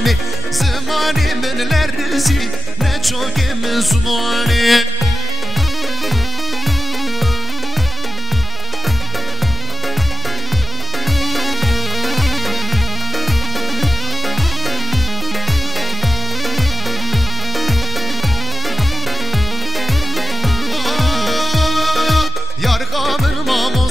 زمانی زمانی من لرزی نه چوک من زمانی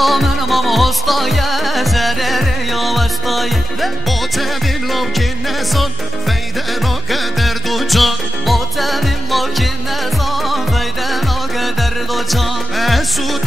کامن ما هستایه زرر یا وستایه با تمیم لام که نزان فیده ناقدر دو جان با تمیم ما که نزان فیده ناقدر دو جان از سود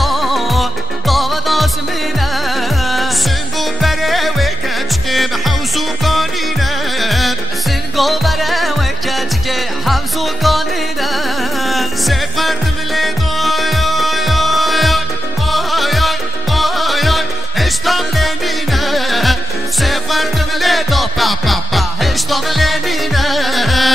alemine.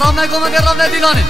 Ram ne komedi ram ne dilanin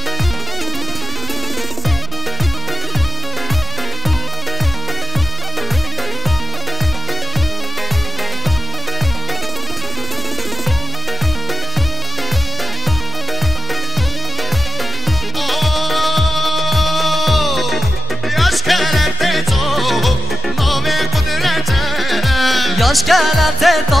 Taş kara te to,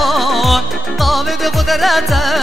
to ve de bu derece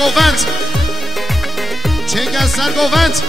هربی سرگوفند Çeken Sergovent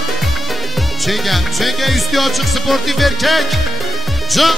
Çeken, çeken üstü açık sportif erkek Can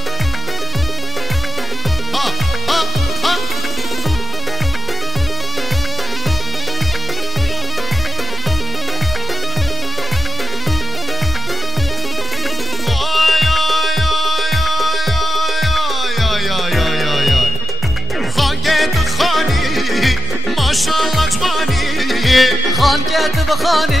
ماشاءالله جوانی خان گرد بخانی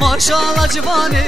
ماشاءالله جوانی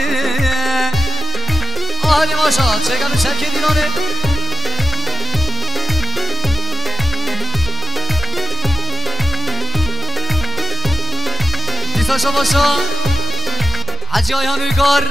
آلی ماشاءالله چگم شکی دیرانه دیساشا باشا حجی آیان اویگار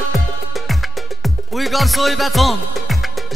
اویگار سوی بتون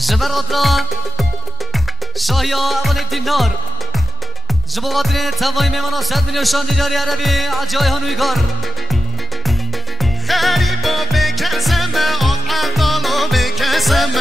جبرات را شایا اول دینار جبو قادر توای میمان آسد میلیون شان دیداری عربی عجای هنوی کار خریبا بکسم آخ عبدالو بکسم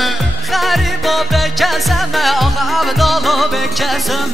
خریبا بکسم آخ عبدالو بکسم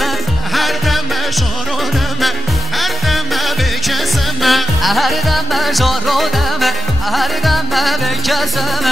هر دم شارونم هر دم بکسم هر دم شارونم هر دم بکسم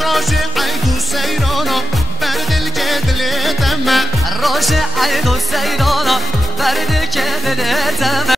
راجعی دو سیرانا بردل که دلیتم راجعی دو سیرانا Ardı kemene tamam